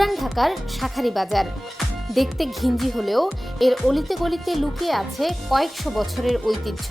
পুরান ঢাকার শাখারি বাজার। দেখতে ঘিঞ্জি হলেও এর অলিতে গলিতে লুকিয়ে আছে কয়েকশো বছরের ঐতিহ্য।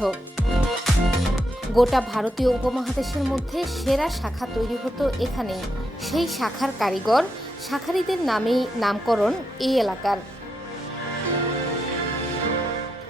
গোটা ভারতীয় উপমহাদেশের মধ্যে সেরা শাখা তৈরি হতো এখানেই। সেই শাখার কারিগর শাখারিদের নামেই নামকরণ এই এলাকার।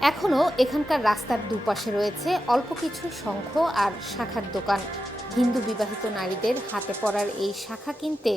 এখনও এখানকার রাস্তার দুপাশে রয়েছে অল্প কিছু শঙ্খ আর শাখার দোকান। হিন্দু বিবাহিত নারীদের হাতে পড়ার এই শাখা কিনতে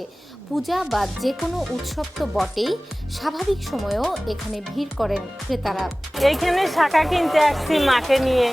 পূজা বা যে কোনো উৎসব তো বটেই, স্বাভাবিক সময়েও এখানে ভিড় করেন ক্রেতারা। এইখানে শাখা কিনতে আসছি মাকে নিয়ে।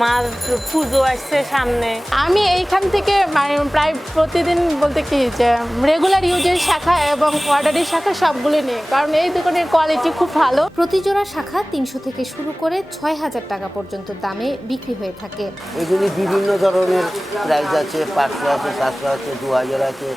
মার পুজো আসছে সামনে। আমি এইখান থেকে মানে প্রায় প্রতিদিন বলতে কি যে রেগুলার ইউজের শাখা এবং অর্ডারের শাখা সবগুলো নিই। কারণ এই দোকানের কোয়ালিটি খুব ভালো। প্রতিজোড়া শাখা তিনশো থেকে শুরু করে ছয় হাজার টাকা পর্যন্ত দামে বিক্রি হয়ে থাকে। এগুলি বিভিন্ন ধরনের প্রাইস আছে পাঁচশো আছে সাতশো আছে দু হাজার আছে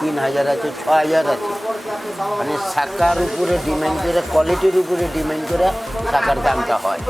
তিন হাজার আছে ছ হাজার আছে। মানে শাখার উপরে ডিমান্ড করে কোয়ালিটির উপরে ডিমান্ড করে শাখার দামটা হয়।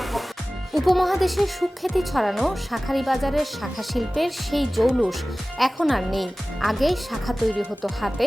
উপমহাদেশের সুখ্যাতি ছড়ানো শাখারি বাজারের শাখা শিল্পের সেই জৌলুস এখন আর নেই। আগে শাখা তৈরি হতো হাতে,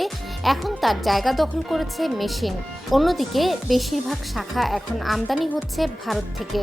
এখন তার জায়গা দখল করেছে মেশিন। অন্যদিকে বেশিরভাগ শাখা এখন আমদানি হচ্ছে ভারত থেকে।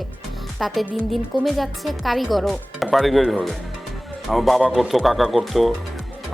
তাতে দিন দিন কমে যাচ্ছে কারিগরও। পারিবারিকভাবে আমার বাবা করতো, কাকা করতো,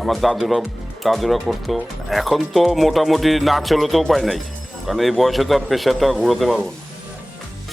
আমার দাদুরা দাদুরা করতো। এখন তো মোটামুটি না চলে উপায় নাই। কারণ এই বয়সে তো আর পেশাটা ঘুরোতে পারব না।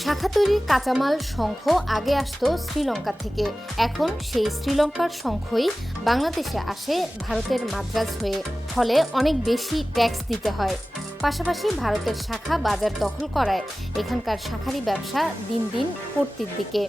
শাখা তৈরির কাঁচামাল শঙ্খ আগে আসতো শ্রীলঙ্কা থেকে। এখন সেই শ্রীলঙ্কার শঙ্খই বাংলাদেশে আসে ভারতের মাদ্রাজ হয়ে। ফলে অনেক বেশি ট্যাক্স দিতে হয়। পাশাপাশি ভারতের শাখা বাজার দখল করায়। এখানকার শাখারি ব্যবসা দিন দিন পড়তির দিকে।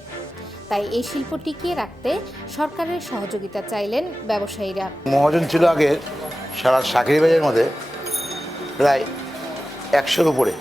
তাই এই শিল্প টিকিয়ে রাখতে সরকারের সহযোগিতা চাইলেন ব্যবসায়ীরা। মহাজন ছিল আগে সারা শাকিরি বাজারের মধ্যে প্রায় একশোর উপরে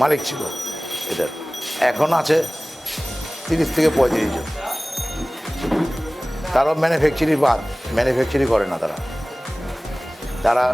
মালিক ছিল এটার এখন আছে তিরিশ থেকে পঁয়ত্রিশ জন। তারাও ম্যানুফ্যাকচারি বাদ ম্যানুফ্যাকচারি করে না তারা। তারা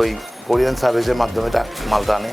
ওই কোরিয়ান সার্ভিসের মাধ্যমে মালটা আনে।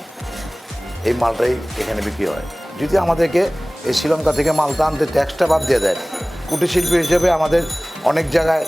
এই মালটাই এখানে বিক্রি হয়। যদি আমাদেরকে এই শ্রীলঙ্কা থেকে মালটা আনতে ট্যাক্সটা বাদ দিয়ে দেয়, কুটির শিল্পী হিসেবে আমাদের অনেক জায়গায়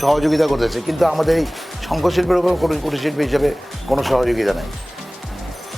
সহযোগিতা করতেছে। কিন্তু আমাদের এই শঙ্খশিল্পের উপর কুটির শিল্পী হিসেবে কোনো সহযোগিতা নেই।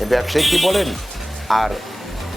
ব্যবসায়ী কী বলেন? আর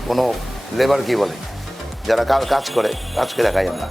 কোনো লেবার কী বলেন? যারা কাজ করে, কাজকে করে খাই আমরা।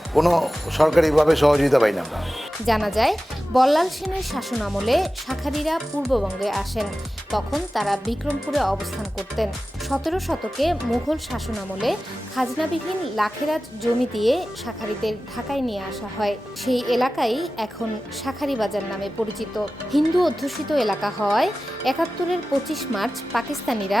কোনো সরকারিভাবে সহযোগিতা পাই না আমরা। জানা যায় বল্লাল সেনের শাসনামলে শাখারিরা পূর্ববঙ্গে আসেন। তখন তারা বিক্রমপুরে অবস্থান করতেন। সতেরো শতকে মুঘল শাসনামলে খাজনাবিহীন লাখেরাজ জমি দিয়ে শাখারিদের ঢাকায় নিয়ে আসা হয়। সেই এলাকাই এখন শাখারি বাজার নামে পরিচিত। হিন্দু অধ্যুষিত এলাকা হওয়ায় একাত্তরের পঁচিশ মার্চ পাকিস্তানিরা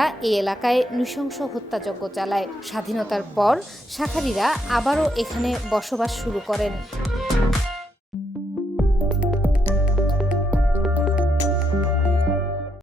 এই এলাকায় নৃশংস হত্যাযজ্ঞ চালায়। স্বাধীনতার পর শাখারিরা আবারও এখানে বসবাস শুরু করেন।